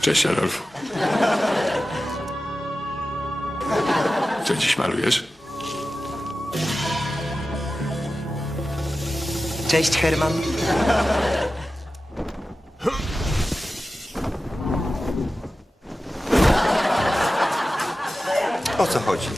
Cześć, Adolf. Co dziś malujesz? Cześć, Herman. O co chodzi?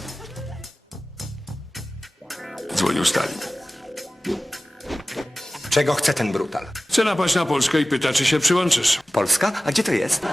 Dzwonił Stalin. Czego chce ten brutal? Chce napaść na Polskę i pyta, czy się przyłączysz. Polska? A gdzie to jest?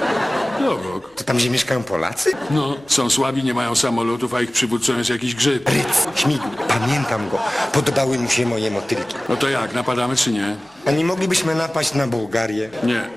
No, obok. To tam, gdzie mieszkają Polacy? No, są słabi, nie mają samolotów, a ich przywódcą jest jakiś grzyb. Ryc, śmigł, pamiętam go. Podobały mu się moje motylki. No to jak, napadamy czy nie? A nie moglibyśmy napaść na Bułgarię? Nie.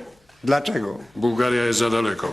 Dlaczego? Bułgaria jest za daleko.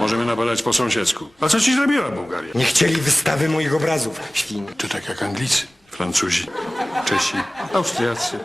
Możemy napadać po sąsiedzku. A co ci zrobiła Bułgaria? Nie chcieli wystawy moich obrazów, świni. To tak jak Anglicy, Francuzi, Czesi, Austriacy,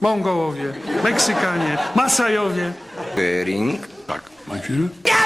Mongołowie, Meksykanie, Masajowie. Bering? Tak. Michael? Nie!